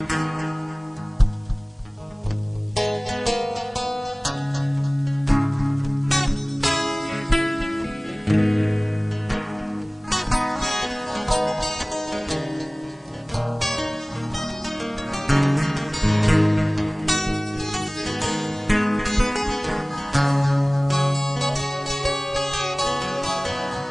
고독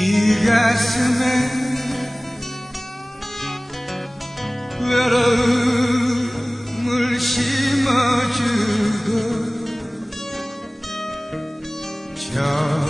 이 가슴에 외로움을 심어주고 저란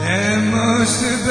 내 모습에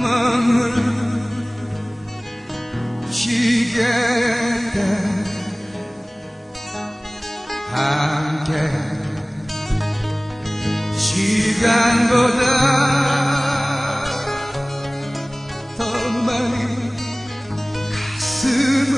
멍을 쥐게 돼 함께 시간보다 더 많이 가슴을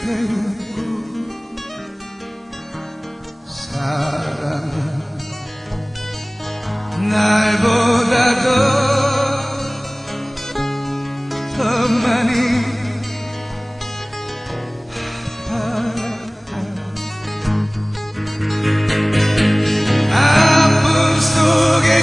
태우고 사랑은 날보다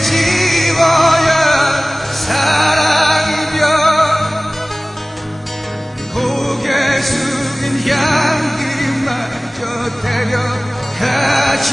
지워야 사랑이며 고개 숙인 향기마저 데려가지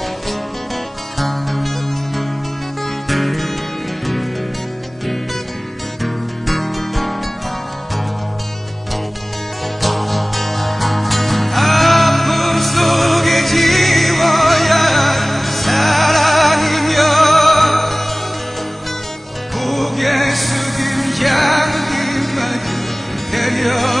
you.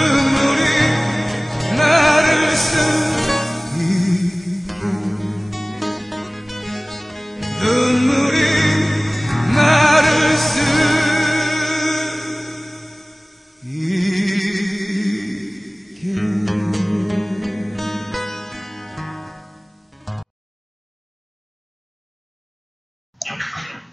눈물이 나를 스치고 이유.